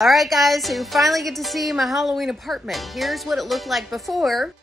All right, guys, so you finally get to see my Halloween apartment. Here's what it looked like before.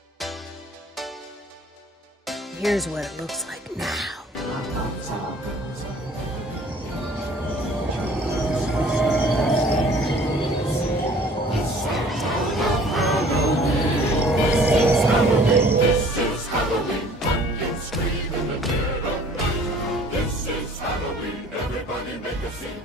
Here's what it looks like now.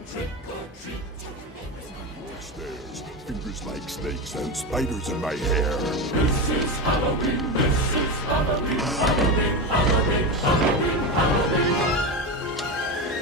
There's fingers like snakes and spiders in my hair. This is Halloween, this is Halloween, Halloween, Halloween, Halloween, Halloween.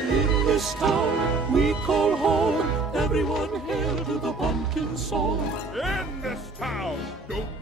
In this town we call home, everyone hail to the pumpkin song. In this town, don't we love it?